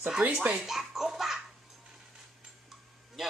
Sa free space. No.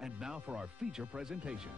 And now for our feature presentation.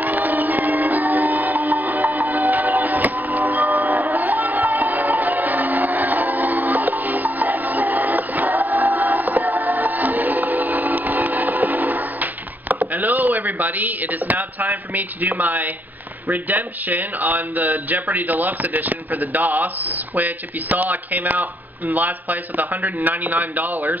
Everybody. It is now time for me to do my redemption on the Jeopardy Deluxe Edition for the DOS, which, if you saw, I came out in last place with $199.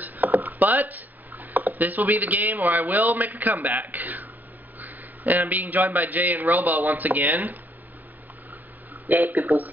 But this will be the game where I will make a comeback. And I'm being joined by Jay and Robo once again. Yay, people.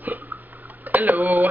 Hello.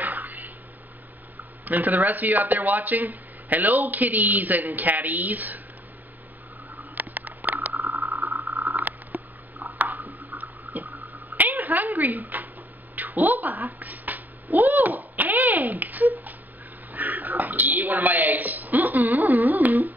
And for the rest of you out there watching, hello, kitties and catties. I'm hungry. Toolbox. Ooh, eggs. Eat one of my eggs. Mm-mm.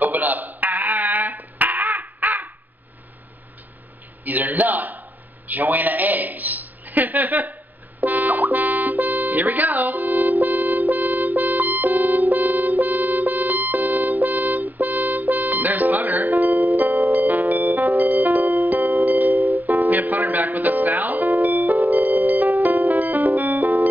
Open up. Ah, ah, ah. These are not Joanna eggs. Here we go.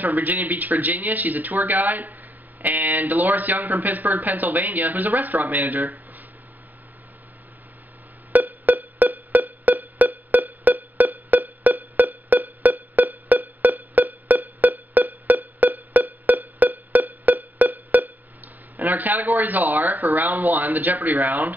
From Virginia Beach, Virginia. She's a tour guide. And Dolores Young from Pittsburgh, Pennsylvania, who's a restaurant manager. And our categories are, for round one, the Jeopardy round,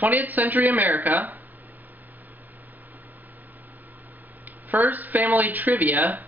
20th Century America, First Family Trivia,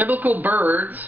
Biblical Birds,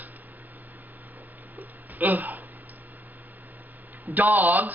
ugh, Dogs,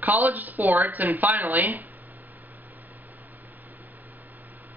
College Sports, and finally,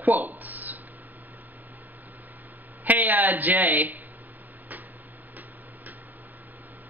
Quotes. Hey, uh, Jay.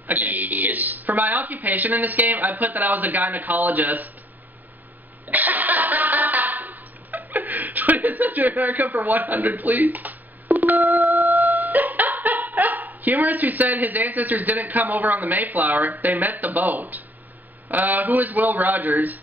Okay. Yes. For my occupation in this game, I put that I was a gynecologist. 20th Century America for 100, please. Humorist who said his ancestors didn't come over on the Mayflower, they met the boat. Uh, who is Will Rogers?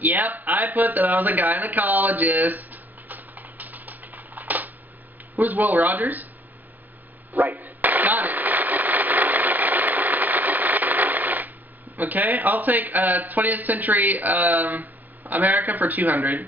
Yep, I put that I was a gynecologist. Who's Will Rogers? Right. Got it. Okay, I'll take uh, 20th century um, America for 200.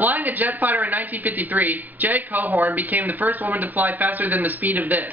Flying a jet fighter in 1953, Jackie Cochran became the first woman to fly faster than the speed of this.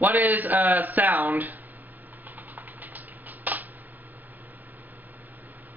What is uh, sound?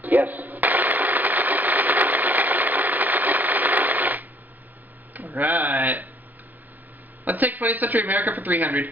Yes. Alright. Let's take 20th Century America for 300.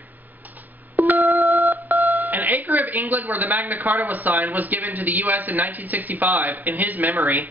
An acre of England where the Magna Carta was signed was given to the U.S. in 1965 in his memory.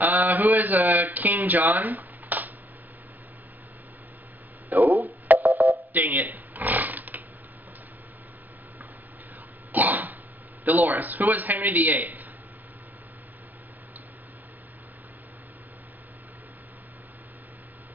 Uh, who is uh, King John? No. Dang it. Dolores. Who was Henry VIII?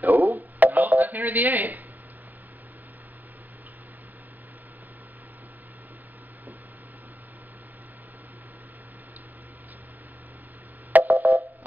No. No, not Henry VIII.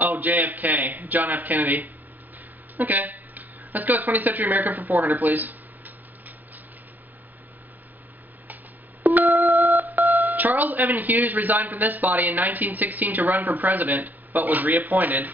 Oh, JFK. John F. Kennedy. Okay. Let's go 20th Century America for 400, please. Charles Evans Hughes resigned from this body in 1916 to run for president, but was reappointed.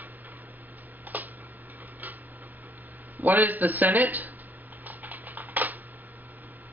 What is the Senate?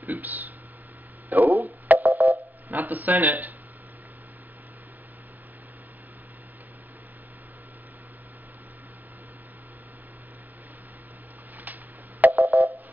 Oops. No. Not the Senate.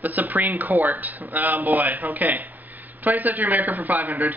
The Supreme Court. Oh boy, okay. 20th Century America for 500.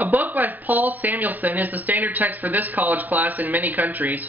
A book by Paul Samuelson is the standard text for this college class in many countries.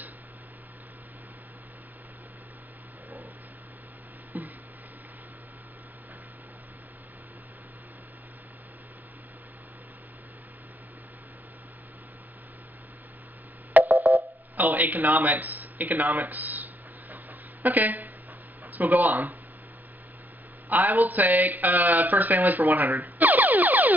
Oh, economics. Economics. Okay. So we'll go on. I will take uh, First Families for 100.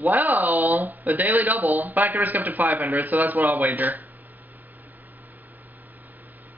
Well, the Daily Double, but risk up to 500, so that's what I'll wager.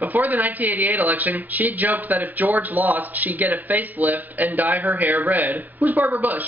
Before the 1988 election, she joked that if George lost, she'd get a facelift and dye her hair red. Who's Barbara Bush?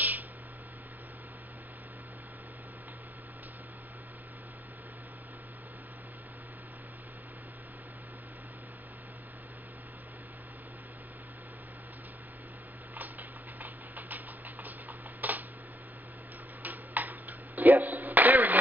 Yes. There we go.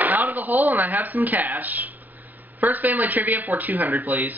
I'm out of the hole and I have some cash. First family trivia for 200, please.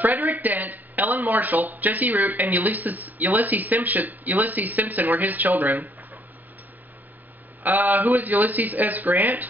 Frederick Dent, Ellen Marshall, Jesse Root, and Ulysses, Ulysses, Simpson, Ulysses Simpson were his children. Uh, who is Ulysses S. Grant?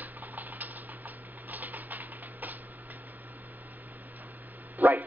Right.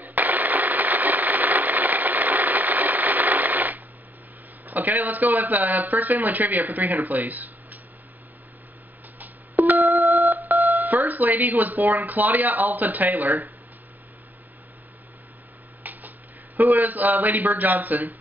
Okay, let's go with uh, first family trivia for 300, please. First lady who was born Claudia Alta Taylor. Who is uh, Lady Bird Johnson?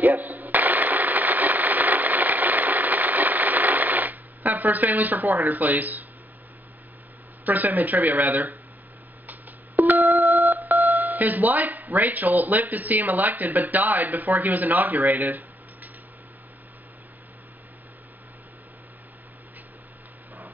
Yes. Have first families for 400, please. First family trivia, rather. His wife, Rachel, lived to see him elected but died before he was inaugurated.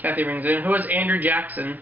Kathy rings in. Who is Andrew Jackson?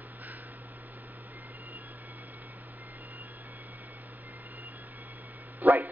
Right.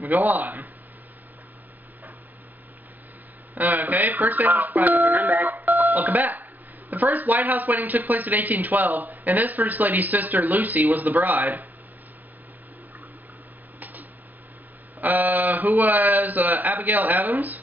We go on. Okay, first family for 500. I'm back. Welcome back. The first White House wedding took place in 1812, and this First Lady's sister, Lucy, was the bride. Uh, who was uh, Abigail Adams?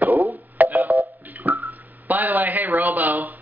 No. By the way, hey Robo,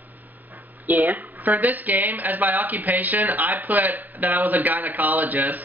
Yeah. for this game, as my occupation, I put that I was a gynecologist.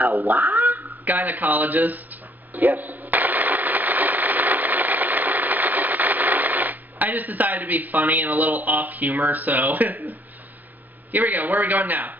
A what? Gynecologist. Yes. I just decided to be funny and a little off humor, so. Here we go. Where are we going now?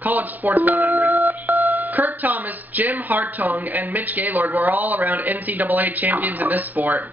College Sports 100. Kurt Thomas, Jim Hartung, and Mitch Gaylord were all around NCAA champions in this sport.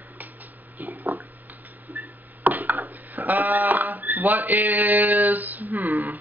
Uh, what is hmm?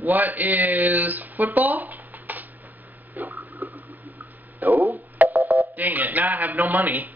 What is football? No. Dang it! Now I have no money.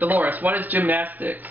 Dolores, what is gymnastics?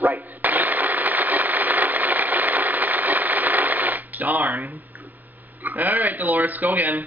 Right. Darn. Alright, Dolores, go again.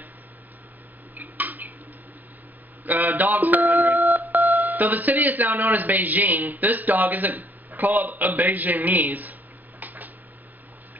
Uh, dogs for 100. Though the city is now known as Beijing, this dog isn't called a Beijingese.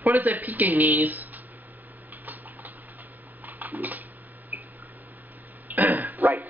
What is a Pekingese? Right.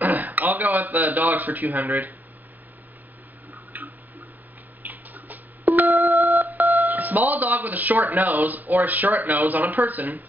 I'll go with the dogs for 200. A small dog with a short nose, or a short nose on a person.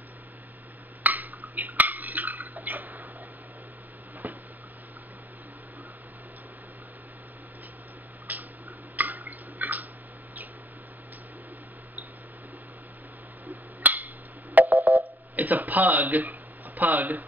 It's a pug. A pug.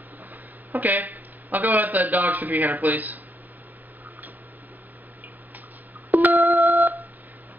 Okay. I'll go with the dogs for 300, please.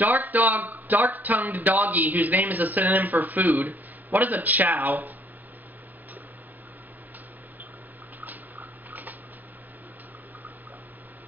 Dark dog, dark-tongued doggy whose name is a synonym for food. What is a chow?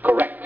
Correct.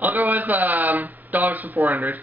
I'll go with um, dogs for 400.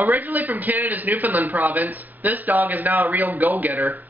Originally from Canada's Newfoundland province, this dog is now a real go-getter.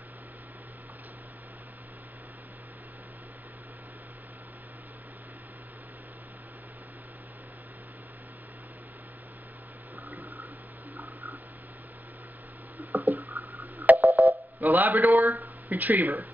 The Labrador Retriever.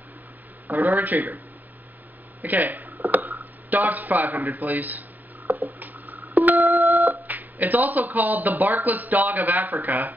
Labrador Retriever. Okay. Dogs 500, please. It's also called the barkless dog of Africa.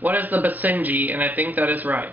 What is the Basenji? And I think that is right.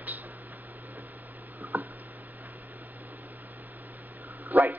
Right.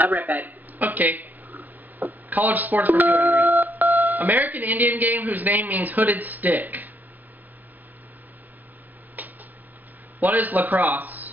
I'll be right back. Okay. College sports for 200. American Indian game whose name means hooded stick. What is lacrosse?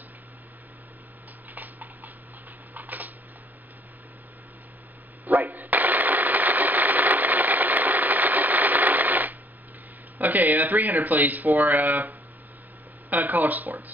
Right. Okay, uh, 300 please for uh, uh, college sports.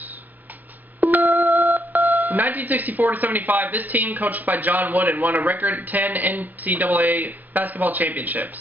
From 1964 to 75, this team, coached by John Wooden, won a record 10 NCAA basketball championships.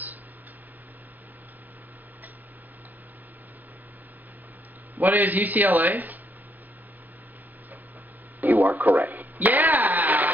What is UCLA? You are correct. Yeah!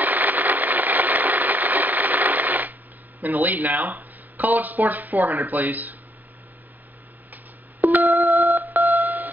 In the lead now. College sports for 400, please.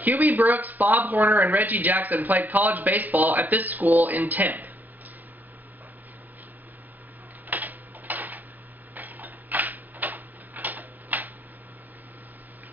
Hubie Brooks, Bob Horner, and Reggie Jackson played college baseball at this school in Tempe.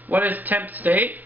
What is Tempe State?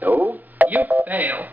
No. You fail.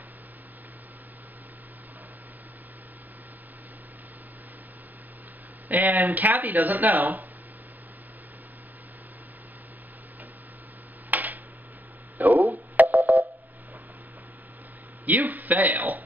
And Kathy doesn't know. No. You fail.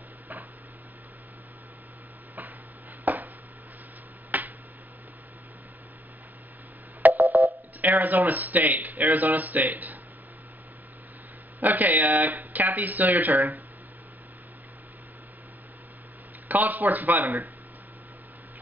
It's Arizona State. Arizona State. Okay, uh, Kathy, still your turn. College sports for 500.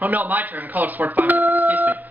Oh no, my turn. College sports 500. Excuse me.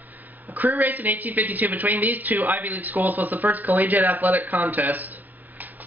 A crew race in 1852 between these two Ivy League schools was the first collegiate athletic contest.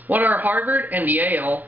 What are Harvard and Yale?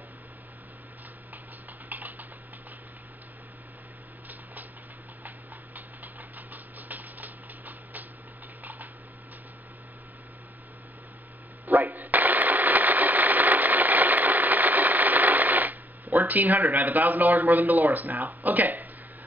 1400 I have $1,000 more than Dolores now. Okay.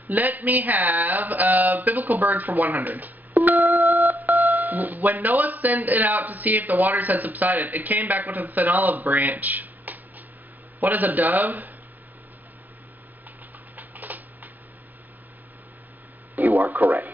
Let me have uh, biblical birds for 100. W- When Noah sent it out to see if the waters had subsided, it came back with a thin olive branch. What is a dove? You are correct.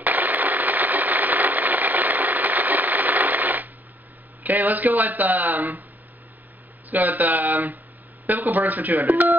Okay, let's go with um, let's go with um, biblical birds for 200.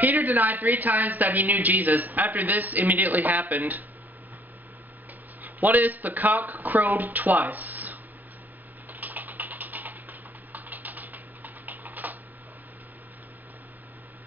Peter denied three times that he knew Jesus. After this immediately happened, what is the cock crowed twice?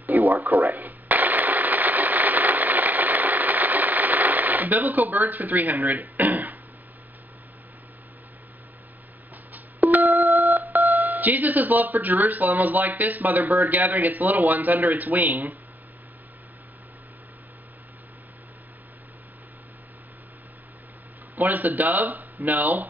You are correct. Biblical birds for 300. Jesus' love for Jerusalem was like this mother bird gathering its little ones under its wing. What is the dove? No.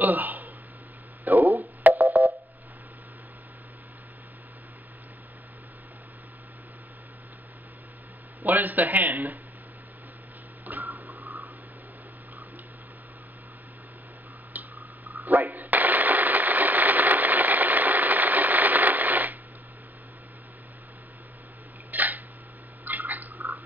Ugh. No. What is the hen? Right.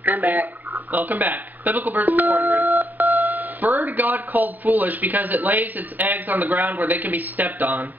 I'm back. Welcome back. Biblical birds for 400. Bird God called foolish because it lays its eggs on the ground where they can be stepped on.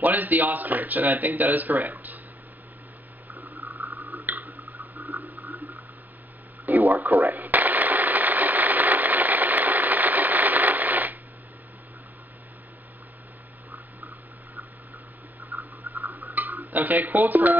What is the ostrich? And I think that is correct. You are correct. Okay, quotes for 100. We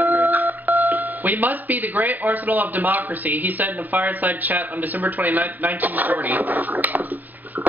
must be the great arsenal of democracy, he said in a fireside chat on December 29, 1940.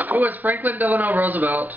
Who was Franklin Delano Roosevelt?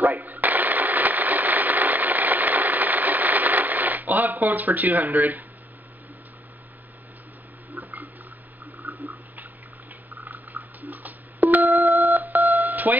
Right. I'll have quotes for 200.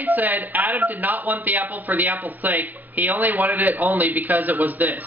Twain said Adam did not want the apple for the apple's sake. He only wanted it only because it was this.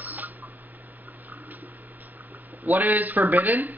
What is forbidden?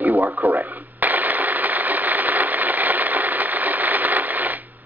You are correct.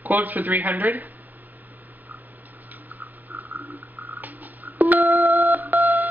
Quotes for 300.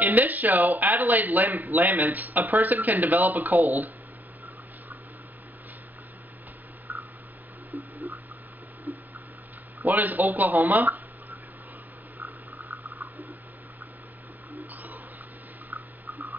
In this show, Adelaide lam- laments a person can develop a cold. What is Oklahoma?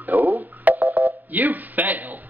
No. You fail.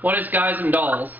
What is Guys and Dolls?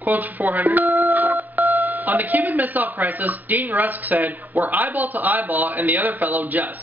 Quotes for 400. On the Cuban Missile Crisis, Dean Rusk said, We're eyeball to eyeball and the other fellow just.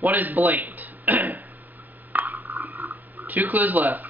What is blinked? Two clues left.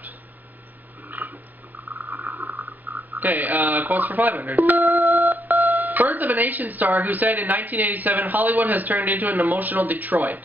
Okay, uh, quotes for 500. Birth of a Nation star who said in 1987 Hollywood has turned into an emotional Detroit.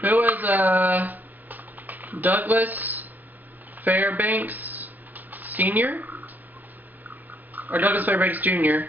Who is, uh, Douglas Fairbanks Sr.? Or Douglas Fairbanks Jr.?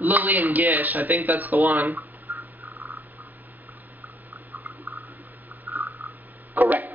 Lillian Gish, I think that's the one. Correct.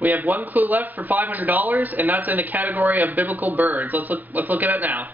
We have one clue left for $500, and that's in the category of biblical birds. Let's look, let's look at it now.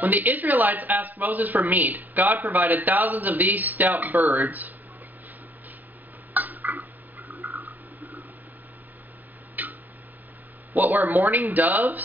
When the Israelites asked Moses for meat, God provided thousands of these stout birds Were mourning doves?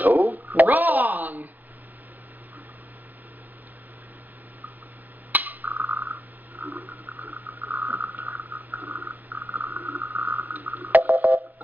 No. Wrong!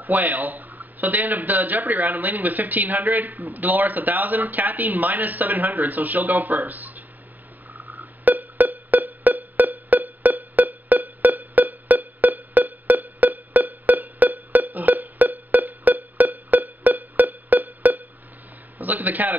Quail. So at the end of the Jeopardy round, I'm leading with 1500, Dolores 1000, Kathy minus 700, so she'll go first.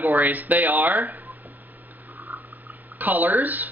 Categories. They are colors,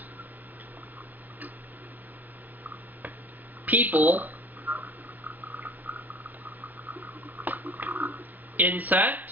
people, insects,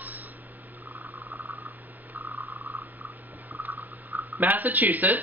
Massachusetts,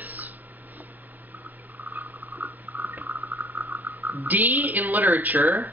D in literature,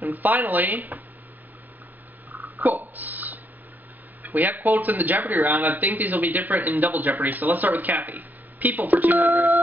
and finally, quotes. We have quotes in the Jeopardy round. I think these will be different in Double Jeopardy. So let's start with Kathy. People for 200.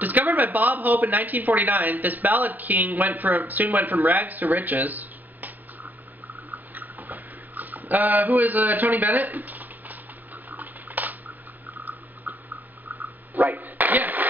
Discovered by Bob Hope in 1949, this ballad king went from soon went from rags to riches. Uh, who is uh, Tony Bennett? Right. Yeah.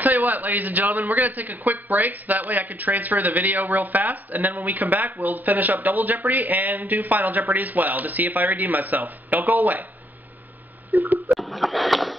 I'll tell you what, ladies and gentlemen, we're going to take a quick break so that way I can transfer the video real fast, and then when we come back, we'll finish up Double Jeopardy and do Final Jeopardy as well to see if I redeem myself. Don't go away.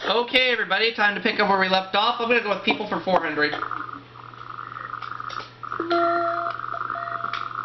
Okay, everybody, time to pick up where we left off. I'm going to go with people for 400.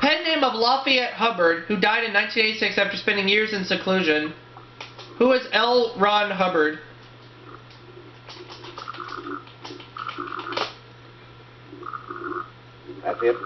Pen name of Lafayette Hubbard, who died in 1986 after spending years in seclusion. Who is L. Ron Hubbard? It.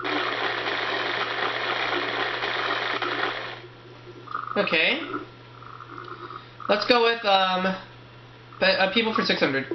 Okay. Let's go with um, uh, people for 600.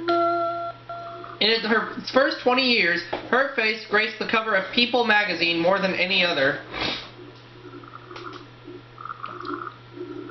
In her first 20 years, her face graced the cover of People magazine more than any other.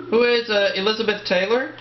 Who is uh, Elizabeth Taylor?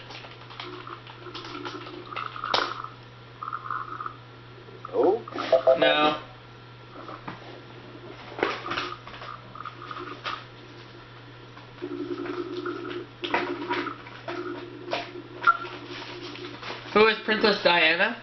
No. No. Who is Princess Diana?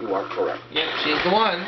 You are correct. Yep, she's the one.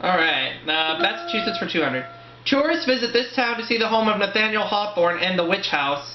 Alright, uh, Massachusetts for 200. Tourists visit this town to see the home of Nathaniel Hawthorne and the Witch House.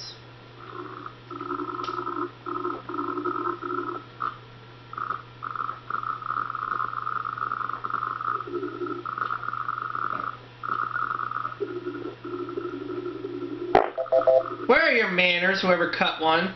Where are your manners, whoever cut one?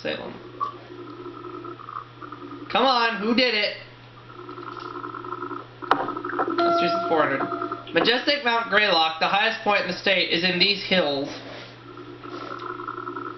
Salem. Come on, who did it? Let's Massachusetts 400. Majestic Mount Greylock, the highest point in the state, is in these hills.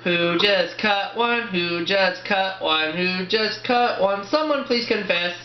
Who just cut one? Who just cut one? Who just cut one? Someone please confess.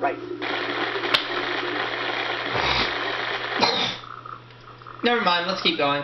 Right. Never mind, let's keep going.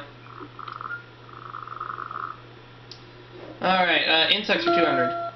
Alright, uh, insects for 200.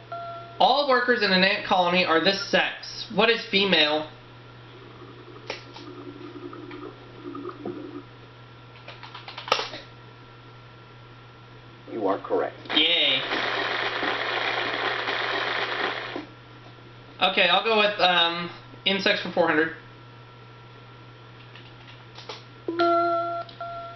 All workers in an ant colony are this sex. What is female? You are correct. Yay. Okay, I'll go with um, insects for 400.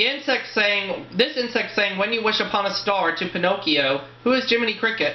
The insect saying, this insect saying, when you wish upon a star to Pinocchio, who is Jiminy Cricket?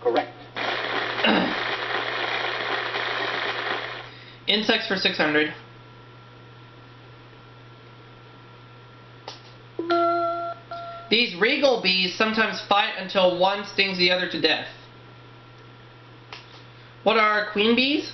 Correct. Insects for 600. These regal bees sometimes fight until one stings the other to death. What are queen bees?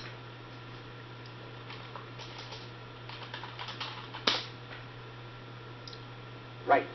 Right.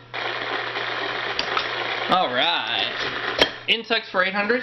Alright. Insects for 800.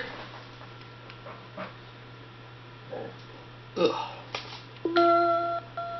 Ugh.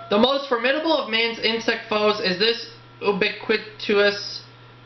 The most formidable of man's insect foes is this ubiquitous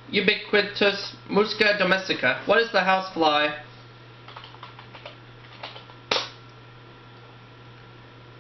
ubiquitous musca domestica. What is the housefly?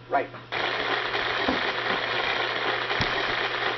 Right.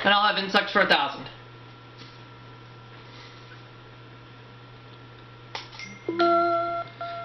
And I'll have insects for a thousand.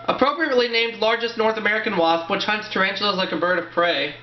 Appropriately named largest North American wasp, which hunts tarantulas like a bird of prey.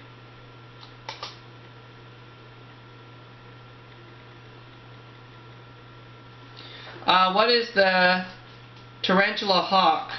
Uh, what is the tarantula hawk?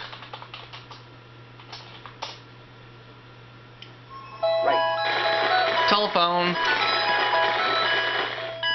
Right. Telephone.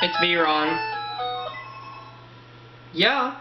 It's Viron. Yeah.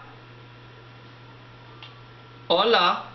Hola.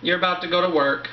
You're about to go to work.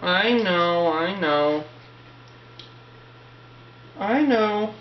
I know, I know. I know.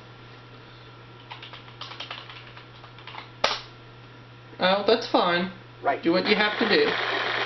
Oh, that's fine. Right. Do what you have to do.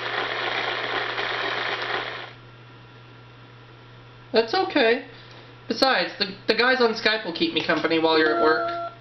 That's okay. Besides, the, the guys on Skype will keep me company while you're at work.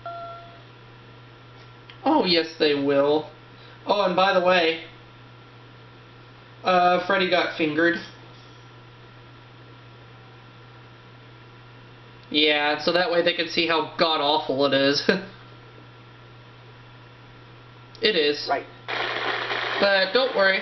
Oh, yes, they will. Oh, and by the way, uh, Freddy got fingered. Yeah, so that way they can see how god awful it is. it is. Right. But don't worry.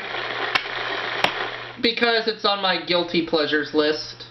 Because it's on my guilty pleasures list.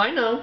I know.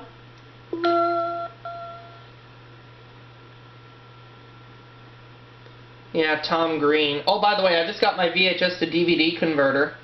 Yeah, Tom Green. Oh, by the way, I just got my VHS to DVD converter.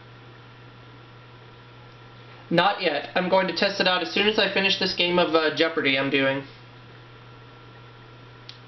Not yet. I'm going to test it out as soon as I finish this game of uh, Jeopardy I'm doing.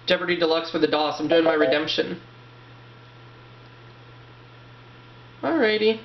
Jeopardy Deluxe for the DOS. I'm doing my redemption. Alrighty.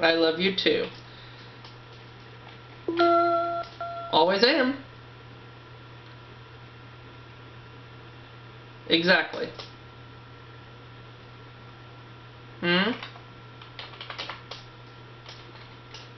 I love you too. Always am. Exactly. Hmm?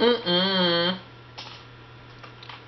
Mm-mm.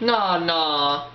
Nah, nah.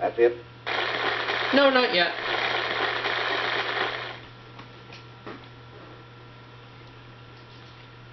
That's it. No, not yet.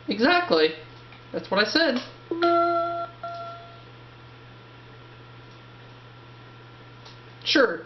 Exactly. That's what I said. Sure.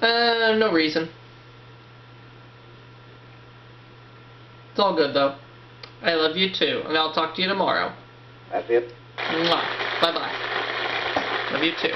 Uh, no reason. It's all good though. I love you too, and I'll talk to you tomorrow. That's it. Bye bye. Love you too.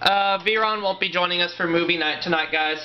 Uh, Viron won't be joining us for movie night tonight, guys.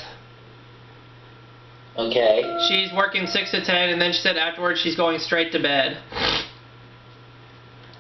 Okay. She's working 6 to 10, and then she said afterwards she's going straight to bed.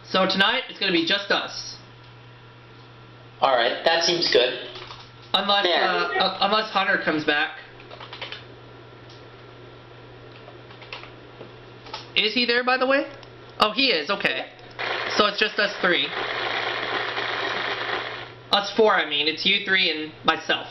So tonight, it's going to be just us. Alright, that seems good. Unless, uh, unless Hunter comes back. Is he there, by the way? Oh, he is, okay. So it's just us three. Us four, I mean. It's you three and myself.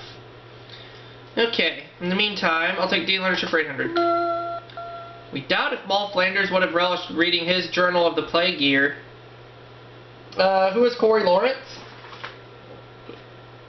Okay, in the meantime, I'll take for 800. We doubt if Moll Flanders would have relished reading his Journal of the Plague Year. Uh, who is Corey Lawrence?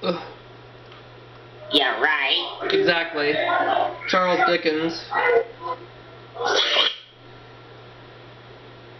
Ugh. Yeah, right. Exactly. Charles Dickens.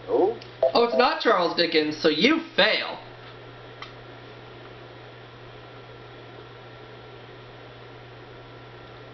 Oh, Oh, it's not Charles Dickens, so you fail.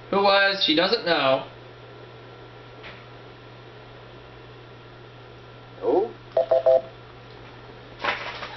Who was? She doesn't know. oh,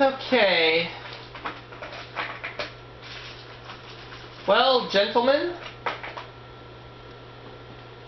Okay. Well, gentlemen,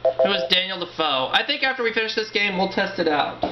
it was Daniel Defoe? I think after we finish this game, we'll test it out.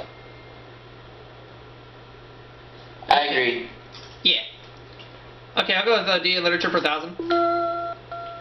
I agree. Yeah. Okay, I'll go with uh, D in literature for 1,000.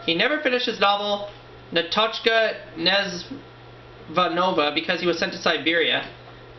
He never finished his novel, Netochka Nezvanova, because he was sent to Siberia.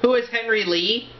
Who is Henry Lee?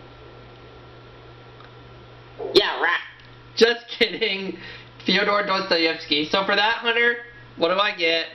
Yeah, right. Just kidding. Fyodor Dostoevsky. So for that, Hunter, what do I get?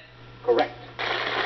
Correct.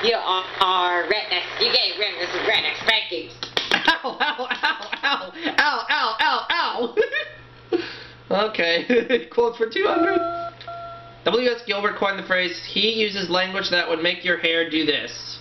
You are, are rednecks. You gave rednecks some redneck spankings. Ow, ow, ow, ow, ow, ow, ow, ow. okay, quotes for 200. W.S. Gilbert coined the phrase, he uses language that would make your hair do this.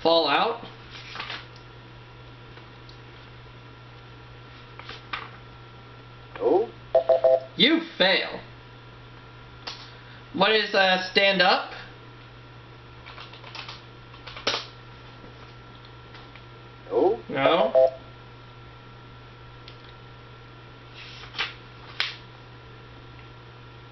Fallout. No. You fail. What is uh, stand up? No. No.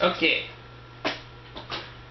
Okay.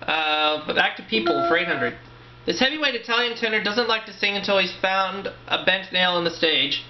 Uh, but back to people for 800. This heavyweight Italian tenor doesn't like to sing until he's found a bent nail in the stage.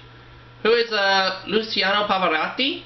Who is uh, Luciano Pavarotti?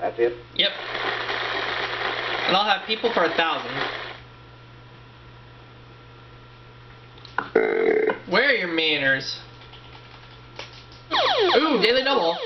That's it. Yep. And I'll have people for a thousand. Where are your manners? Ooh, daily double.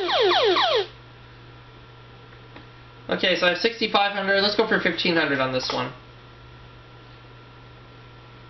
Okay, so I have 6,500. Let's go for 1,500 on this one.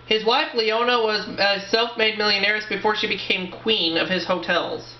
His wife Leona was a self-made millionaire before she became queen of his hotels.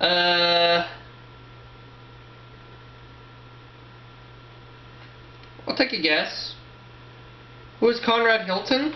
Uh, I'll take a guess. Who is Conrad Hilton?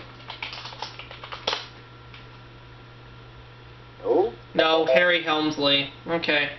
No. Harry Helmsley. Okay.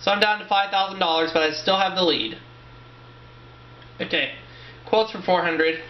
So I'm down to $5,000, but I still have the lead. Okay. Quotes for 400.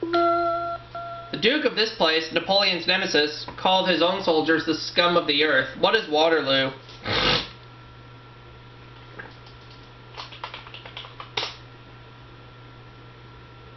The Duke of this place, Napoleon's nemesis, called his own soldiers the scum of the earth. What is Waterloo?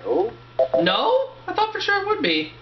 No. No? I thought for sure it would be.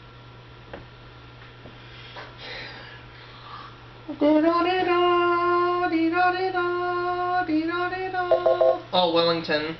Oh, Wellington.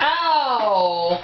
Ow!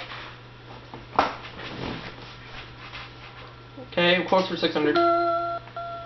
Okay, quotes for 600.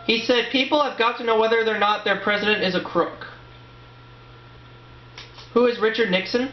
He said, people have got to know whether or not their president is a crook. Who is Richard Nixon?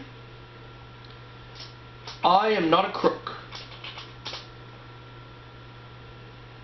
I am not a crook.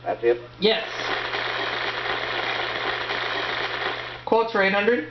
That's it. Yes. Quotes for 800.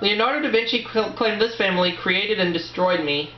Leonardo da Vinci claimed this family created and destroyed me.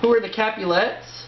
Who are the Capulets?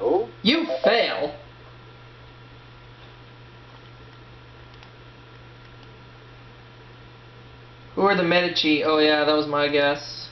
No. You fail. Who are the Medici? Oh yeah, that was my guess.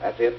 That's it.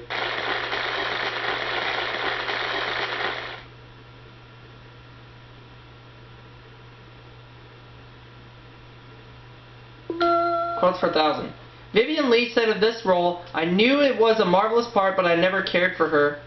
Quotes for a thousand. Vivien Leigh said of this role, I knew it was a marvelous part, but I never cared for her.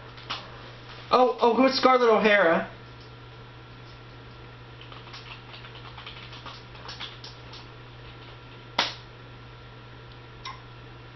Oh, oh, who's Scarlett O'Hara?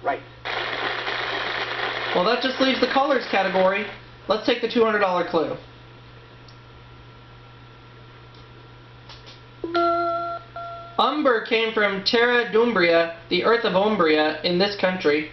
Right. Well, that just leaves the colors category. Let's take the $200 clue. Umber came from Terra d'Umbria, the earth of Umbria, in this country.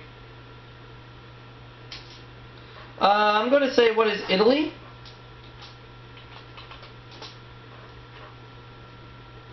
Uh, I'm going to say, what is Italy?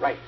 Right.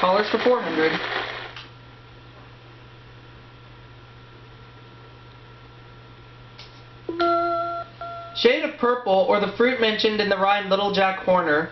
Callers for 400. Shade of purple or the fruit mentioned in the rhyme Little Jack Horner.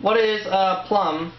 What is uh, plum?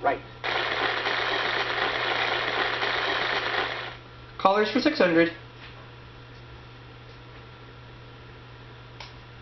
Right. Callers for 600.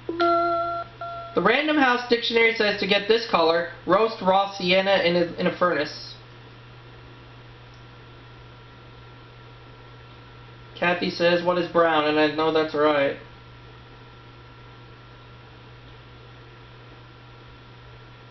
The Random House Dictionary says to get this color, roast raw sienna in a, in a furnace. Kathy says, what is brown? And I know that's right.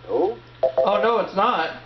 No. Oh, no, it's not.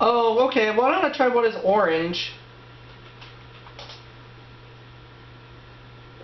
Oh, okay. Why don't I try what is orange?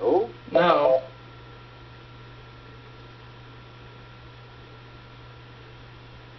No. No.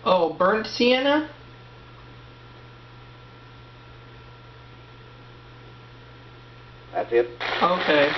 Oh, burnt sienna? That's it. Okay.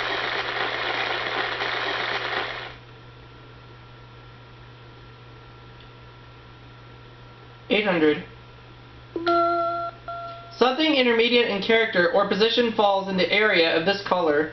Eight hundred. Something intermediate in character or position falls in the area of this color.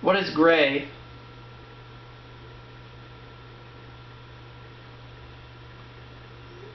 What is gray?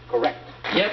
Correct. Yep.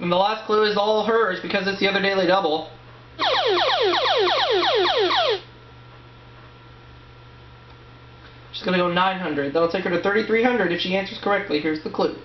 And the last clue is all hers because it's the other daily double. She's gonna go 900. That'll take her to 3,300 if she answers correctly. Here's the clue.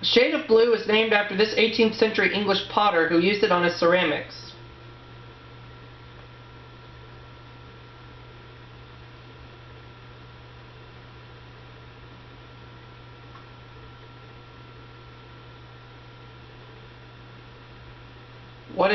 A shade of blue is named after this 18th century English potter who used it on his ceramics. What?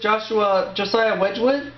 Joshua Josiah Wedgwood?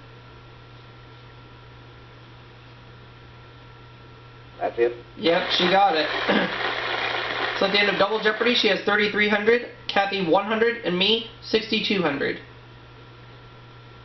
That's it. Yep, she got it. so at the end of Double Jeopardy, she has 3,300, Kathy 100, and me 6,200.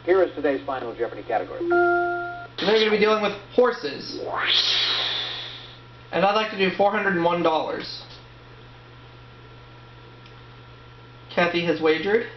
Here is today's final Jeopardy category. So they're going to be dealing with horses. And I'd like to do $401. Kathy has wagered.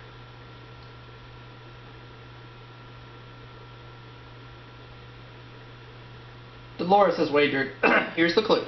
Dolores has wagered. Here's the clue.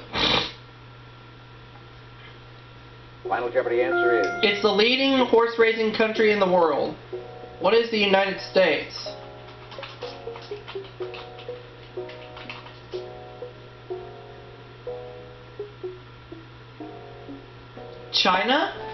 Final Jeopardy answer is It's the leading horse racing country in the world. What is the United States? China?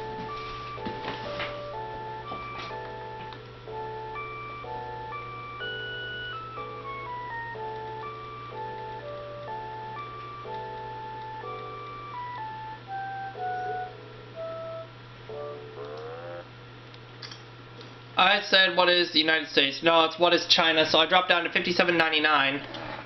I said, what is the United States? No, it's what is China, so I dropped down to 57.99.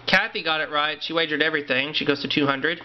Kathy got it right. She wagered everything. She goes to 200.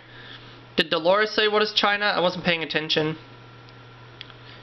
Did Dolores say what is China? I wasn't paying attention.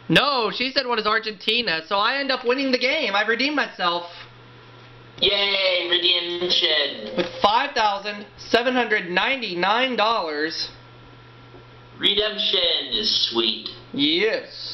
No, she said what is Argentina, so I end up winning the game. I've redeemed myself Yay, redemption. with $5,799. Redemption is sweet. Yes.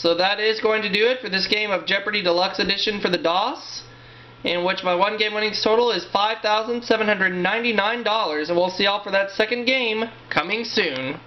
So that is going to do it for this game of Jeopardy Deluxe Edition for the DOS, in which my one game winnings total is $5,799, and we'll see y'all for that second game coming soon.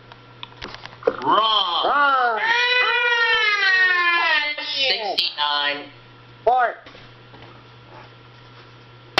Wrong. Wrong. 69. Bart.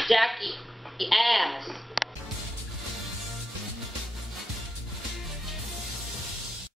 Jackie. the Ass.